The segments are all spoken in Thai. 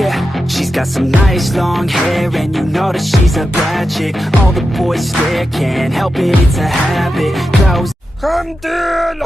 Yeah, she's got some nice long hair and you know that she's a bad chick. All the boys stare, can't help it, it's a habit. Close คำเตือน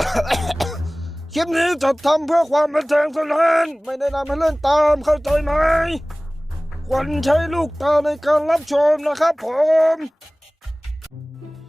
คลิปนี้จัดทำเพื่อความบันเทิงเท่านั้น ไม่ได้นำให้เล่นตามเข้าใจไหม ควรใช้ลูกตาในการรับชมนะครับผม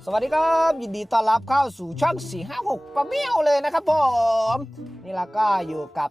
สวัสดีครับ ยินดีต้อนรับเข้าสู่ช่อง 456ปะเมี่ยวเลยนะครับผม นี่เราก็อยู่กับ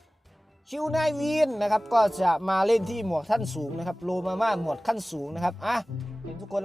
ชิวนายวินนะครับก็จะมาเล่นที่หมวกขั้นสูงนะครับโลมาม่าหมวดขั้นสูงนะครับอะเห็นทุกคน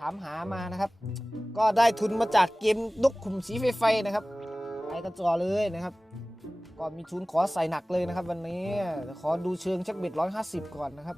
ถามหามานะครับ ก็ได้ทุนมาจากเกมนกขุมสีไฟไฟนะครับไปกระจอเลยนะครับก็มีทุนขอใส่หนักเลยนะครับ วันนี้ขอดูเชิงชักเบ็ดร้อยห้าสิบก่อนนะครับ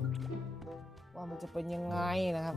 ว่ามันจะเป็นยังไงนะครับ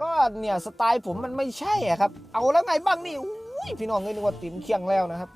ก็เนี่ยสไตล์ผมมันไม่ใช่อะครับ เอาแล้วไงบ้างนี่อุ้ยพี่น้องเอ้ยนึกว่าติ๋มเคียงแล้วนะครับ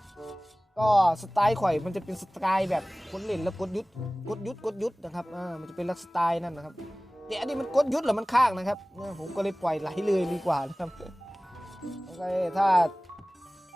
ก็สไตล์ข่อยมันจะเป็นสไตล์แบบคนเล่นแล้วกดยุดกดยุดกดยุดนะครับอ่ามันจะเป็นลักษณะสไตล์นั่นนะครับแต่อันนี้มันกดยุดหรือมันข้างนะครับเออผมก็เลยปล่อยไหลเลยดีกว่านะครับโอเคถ้า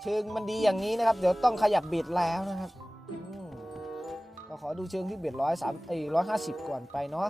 เชิงมันดีอย่างนี้นะครับ เดี๋ยวต้องขยับเบ็ดแล้วนะครับก็ขอดูเชิงที่เบ็ดร้อยสามเอ้ร้อยห้าสิบก่อนไปเนาะ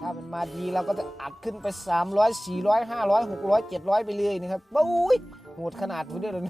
ถ้ามันมาดีเราก็จะอัดขึ้นไป 300 400 500 600 700 ไปเลยนะครับบุ้ยโหดขนาดนี้ด้วยเลย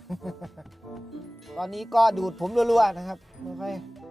ตอนนี้ก็ดูดผมรัวๆนะครับโอเค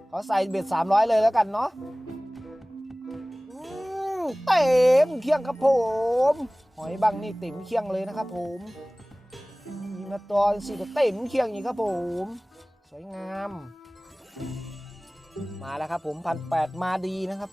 ขอใส่เบ็ด300 เลยแล้วกันเนาะเต็มเคียงครับผม หอยบังนี่เต็มเคียงเลยนะครับผมมีมาตอนสี่ก็เต็มเคียงอีกครับผม สวยงาม มาแล้วครับผมพันแปดมาดีนะครับ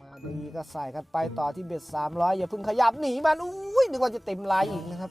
มาดีก็ใส่กันไปต่อที่เบ็ด300อย่าเพิ่งขยับหนีมันอุ้ยนึกว่าจะเต็มลายอีกนะครับ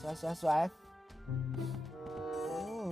สวยสวยสวย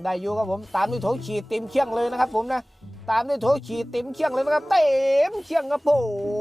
ได้อยู่ครับผมตามด้วยโถขีดเต็มเคียงเลยนะครับ ผมนะตามด้วยโถขีดเต็มเคียงเลยนะครับเต็มเคียงครับผ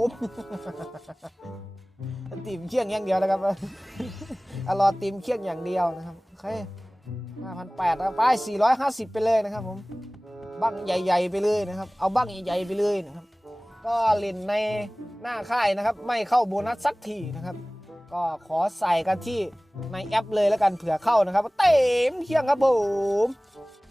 มเต็มเคียงอย่างเดียวนะครับอรอเต็มเคียงอย่างเดียวนะครับโอเคห้าพันแปดไปสี่ร้อยห้าสิบไปเลยนะครับ ผมบั้งใหญ่ ๆ ไปเลยนะครับ เอาบั้งใหญ่ๆไปเลยนะครับ ก็เล่นในหน้าค่ายนะครับ ไม่เข้าโบนัสสักทีนะครับก็ขอใส่กันที่ในแอปเลยแล้วกันเผื่อเข้านะครับ เต็มเที่ยงครับผม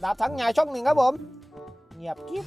ดาบทั้งหยาช่องหนึ่งครับผม เงียบกิ๊บ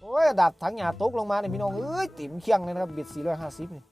โอ้ยดาบทั้งหยาตกลงมาเนี่ยพี่น้องเอ้ยติ๋มเคียงเลยนะครับเบ็ด450นี่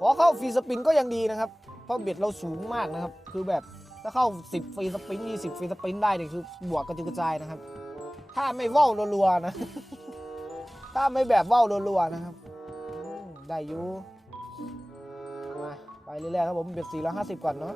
ขอเข้าฟรีสปินก็ยังดีนะครับ เพราะเบ็ดเราสูงมากนะครับ คือแบบถ้าเข้า 10ฟรีสปิน20ฟรีสปินได้เนี่ยคือบวกกระจุยกระจายนะครับ ถ้าไม่ว่าวรัวๆนะ ถ้าไม่แบบว่าวรัวๆนะครับได้อยู่มาไปเรื่อยๆครับผมเบ็ด450ก่อนเนาะ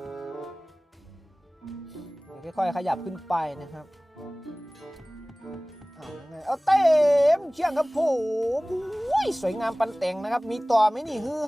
ค่อยๆขยับขึ้นไปนะครับเอาไงเอาเต็มเชียงครับผมสวยงามปันแต่งนะครับ มีต่อไหมนี่ฮือ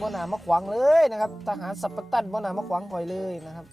บ่หนามาขวางเลยนะครับ ทหารสัปปะตันบ่หนามาขวางคอยเลยนะครับ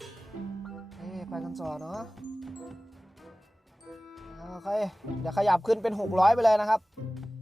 เอ้ไปกันต่อเนาะโอเคเดี๋ยวขยับขึ้นเป็น 600 ไปเลยนะครับ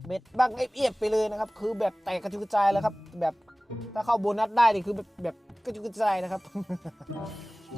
เบ็ดบ้างเอียดๆไปเลยนะครับ คือแบบแตกกระจุยกระจายแล้วครับ แบบ ถ้าเข้าโบนัสได้นี่คือแบบแบบกระจุกระจายนะครับ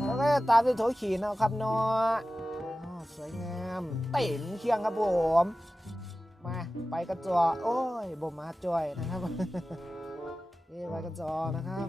แล้วก็ตามด้วยโถขีนนะครับเนาะอ๋อสวยงามเต็มเคียงครับผมมาไปกระจอโอ้ยบ่มาจอยนะครับนี่ไปกระจอนะครับ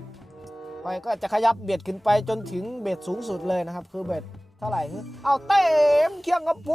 ไปก็จะขยับเบ็ดขึ้นไปจนถึงเบ็ดสูงสุดเลยนะครับ คือเบ็ดเท่าไหร่เอาเต็มเคียงกับผ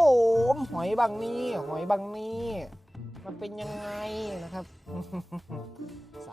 มหอยบางนี้หอยบางนี้ มันเป็นยังไงนะครับ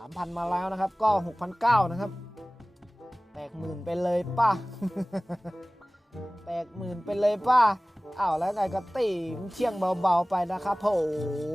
สามพันมาแล้วนะครับ ก็หกพันเก้านะครับ แตกหมื่นไปเลยป่ะแตกหมื่นไปเลยป่ะอ้าวแล้วไงก็ตีมเชียงเบาๆไปนะครับผ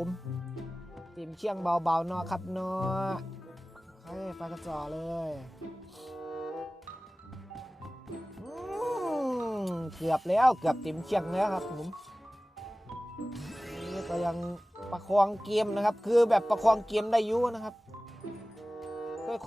มตีมเชียงเบาๆเนาะครับเนาะโอเคไปกระจอเลยอืมเกือบแล้วเกือบต็มเชียงแล้วครับผมนี่ก็ยังประคองเกมนะครับ คือแบบประคองเกมได้ยุนะครับ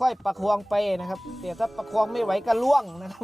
ค่อยๆ ประคองไปนะครับแต่ถ้าประคองไม่ไหวก็ล่วงนะครับ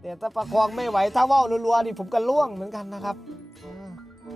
แต่ถ้าประคองไม่ไหวถ้าว่าวรัวๆนี่ผมก็ล่วงเหมือนกันนะครับ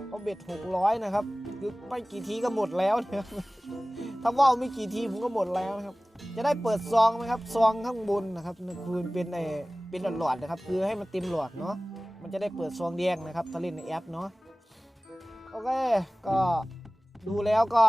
เพราะเบ็ดหกร้อยนะครับคือไม่กี่ทีก็หมดแล้วนะครับถ้าว่าวไม่กี่ทีผมก็หมดแล้วนะครับ จะได้เปิดซองไหมครับซองข้างบนนะครับคือเป็นไอเป็นหลอดๆนะครับ คือให้มันเต็มหลอดเนาะมันจะได้เปิดซองแดงนะครับถ้าเล่นในแอปเนาะโอเคก็ดูแล้วก็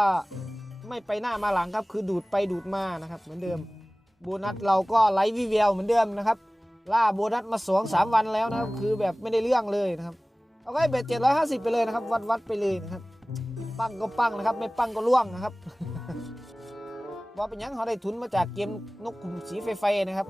ไม่ไปหน้ามาหลังครับคือดูดไปดูดมานะครับ เหมือนเดิมโบนัสเราก็ไลฟ์วิววเหมือนเดิมนะครับ ล่าโบนัสมาสองสามวันแล้วนะครับ คือแบบไม่ได้เรื่องเลยนะครับเอาไว้เบ็ดเจ็ดร้อยห้าสิบไปเลยนะครับ วัดวัดไปเลยนะครับ ปังก็ปังนะครับ ไม่ปังก็ล่วงนะครับว่าเป็นหยังเขาได้ทุนมาจากเกมนกขุมสีไฟไฟนะครับ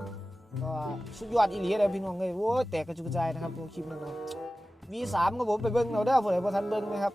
ก็สุดยอดอีหลีเลยพี่น้องเลยโอ้ยแตกกระจุกกระจายนะครับดูคลิปนั้นนะครับ V3 ก็ผมไปเบิ้งเราเด้อผู้ใดบ่ทันเบิ้งนะครับ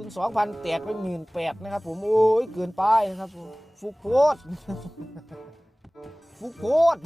ทุน2,000แตกไปหมื่นแปดนะครับผม โอ้ยเกินไปนะครับผมฟุกโพดฟุกโพด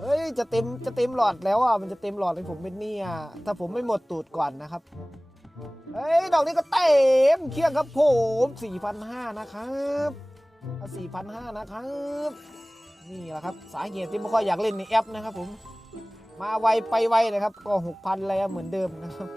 เฮ้ยจะเต็มจะเต็มหลอดแล้วอะมันจะเต็มหลอดเลยผมเป็นนี่อะถ้าผมไม่หมดตูดก่อนนะครับเฮ้ยดอกนี้ก็เต็มเคียงครับผม4,500นะครับ4,500นะครับนี่แหละครับสาเหตุที่ไม่ค่อยอยากเล่นในแอปนะครับผมมาไวไปไวนะครับก็ 6,000แล้วเหมือนเดิมนะครับ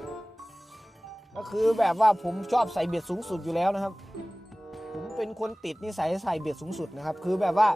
ก็คือแบบว่าผมชอบใส่เบียดสูงสุดอยู่แล้วนะครับ ผมเป็นคนติดนิสัยใส่เบียดสูงสุดนะครับ คือแบบว่า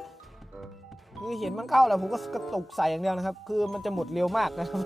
คือเห็นมันเข้าแล้วผมก็กระตุกใส่อย่างเดียวนะครับ คือมันจะหมดเร็วมากนะครับ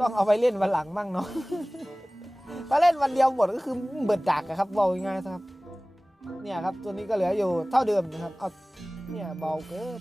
ต้องเอาไปเล่นวันหลังบ้างเนาะถ้าเล่นวันเดียวหมดก็คือเบิดดักอะครับเบาง่ายครับ เนี่ยครับตัวนี้ก็เหลืออยู่เท่าเดิมนะครับ เอาเนี่ยเบาเกิน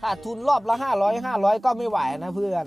ถ้าทุนรอบละห้าร้อยห้าร้อยก็ไม่ไหวนะเพื่อน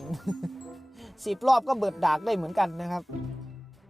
สิบรอบก็เบิดดักได้เหมือนกันนะครับ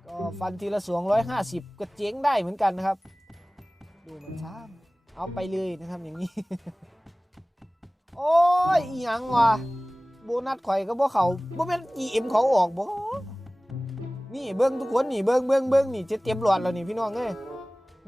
ก็ฟันทีละสองร้อยห้าสิบก็เจ๊งได้เหมือนกันนะครับ ดูมันช้าเอาไปเลยนะครับอย่างนี้ โอ้ยอีหยังวะโบนัสข่อยก็บ่เขาบ่แม่น EM เขาออกบ่นี่เบิ่งทุกคนนี่เบิ่งเบิ่งเบิ่งนี่จะเตรียมหลอดแล้วนี่พี่น้องเอ้ย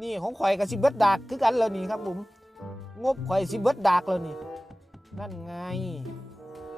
นี่ของข่อยก็สิเบิดดากคือกันแล้วนี่ครับผมงบข่อยสิเบิดดากแล้วนี่ นั่นไง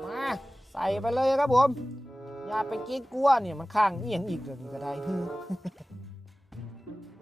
มาใส่ไปเลยครับผม อย่าไปกรงกลัวเนี่ยมันข้างเอียงอีกเดี๋ยวนี้ก็ได้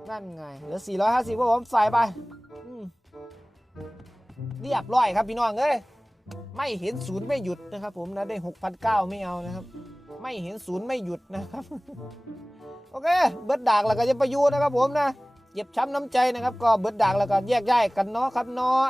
นั่นไงเหลือ 450ครับผมใส่ไปเรียบร้อยครับพี่น้องเอ้ยไม่เห็นศูนย์ไม่หยุดนะครับ ผมนะได้6,900ไม่เอานะครับ ไม่เห็นศูนย์ไม่หยุดนะครับ โอเค เบิดดากแล้วก็จะประยูนะครับผมนะเจ็บช้ำน้ำใจนะครับ ก็เบิดดากแล้วก็แยกย้ายกันเนาะครับเนาะ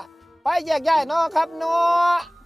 แยกย้ายเนาะครับเนาะ